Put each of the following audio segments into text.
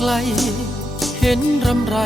เห็นรำไร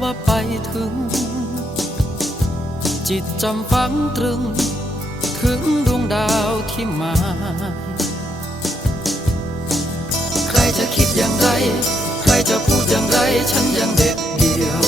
ว่าไปถึง จิตจำฝังตรึง ถึงดวงดาวที่หมายใครจะคิดอย่างไร ใครจะพูดอย่างไร ฉันยังเด็ดเดียว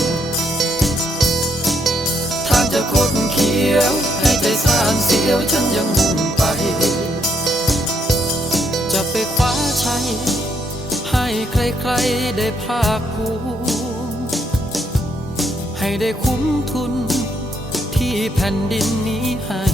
ทางจะคดเขียว ให้ใจสานเสียว ฉันยังมุ่งไป จะไปคว้าชัย ให้ใครๆได้ภาคภูมิให้ได้คุ้มทุนที่แผ่นดินนี้ให้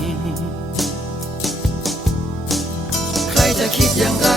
ใครจะคิดอย่างไร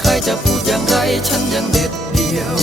ใครจะพูดอย่างไรฉันยังเด็ดเดียว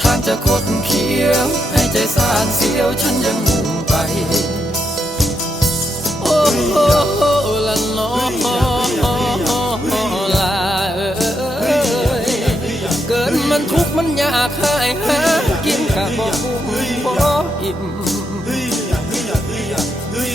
ทางจะคดเขียว ให้ใจสานเสียวฉันยังมุ่งไป ทุกข์มันยากหายหากินกะบ่คุ้มบ่อิ่ม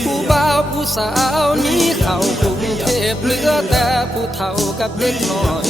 ผู้บ่าวผู้สาวนี้เข้ากรุงเทพเหลือแต่ผู้เฒ่ากับเด็กน้อย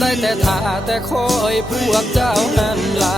ได้แต่ท่าแต่คอยพวกเจ้าหันลา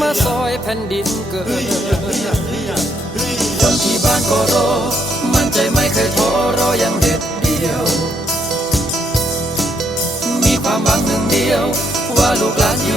มาซอยแผ่นดินเกิดคนที่บ้านก็รอมั่นใจไม่เคยท้อรออย่างเด็ดเดียว มีความหวังหนึ่งเดียวว่าลูกหลานที่